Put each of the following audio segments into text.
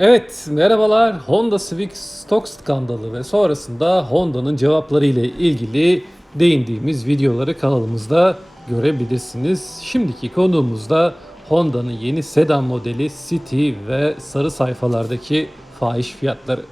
Evet, merhabalar. Honda Civic stok skandalı ve sonrasında Honda'nın cevapları ile ilgili değindiğimiz videoları kanalımızda görebilirsiniz. Şimdiki konuğumuz da Honda'nın yeni sedan modeli City ve sarı sayfalardaki fahiş fiyatları.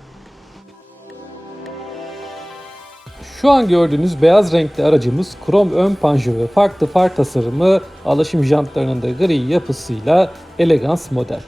Şu an gördüğünüz beyaz renkli aracımız krom ön panjur ve farklı far tasarımı alaşım jantlarının da gri yapısıyla elegans model.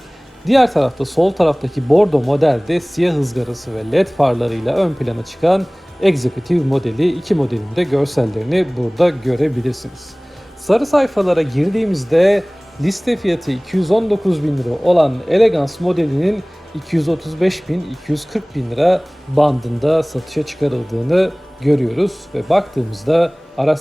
Diğer tarafta sol taraftaki bordo modelde siyah ızgarası ve led farlarıyla ön plana çıkan Executive modeli iki modelin de görsellerini burada görebilirsiniz. Sarı sayfalara girdiğimizde liste fiyatı 219 bin lira olan Elegance modelinin 235 bin 240 bin lira bandında satışa çıkarıldığını görüyoruz ve baktığımızda araç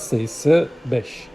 sayısı 5.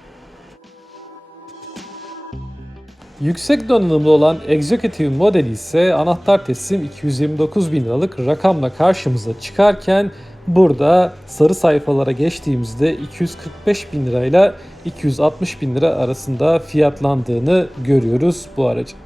Yüksek donanımlı olan Executive modeli ise anahtar teslim 229 bin liralık rakamla karşımıza çıkarken burada sarı sayfalara geçtiğimizde 245 bin lirayla 260 bin lira arasında fiyatlandığını görüyoruz bu aracın.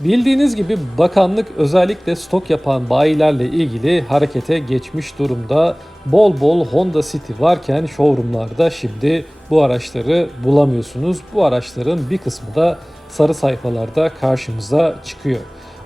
Bildiğiniz gibi bakanlık özellikle stok yapan bayilerle ilgili harekete geçmiş durumda. Bol bol Honda City varken showroomlarda şimdi bu araçları bulamıyorsunuz. Bu araçların bir kısmı da sarı sayfalarda karşımıza çıkıyor.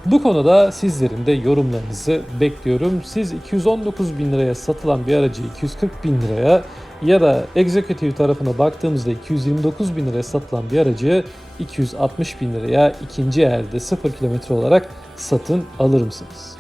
Bu konuda sizlerin de yorumlarınızı bekliyorum. Siz 219 bin liraya satılan bir aracı 240 bin liraya ya da Executive tarafına baktığımızda 229 bin liraya satılan bir aracı 260 bin liraya ikinci elde 0 kilometre olarak satın alır mısınız?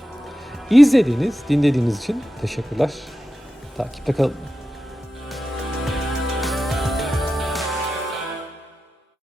İzlediğiniz, dinlediğiniz için teşekkürler. Takipte kalın.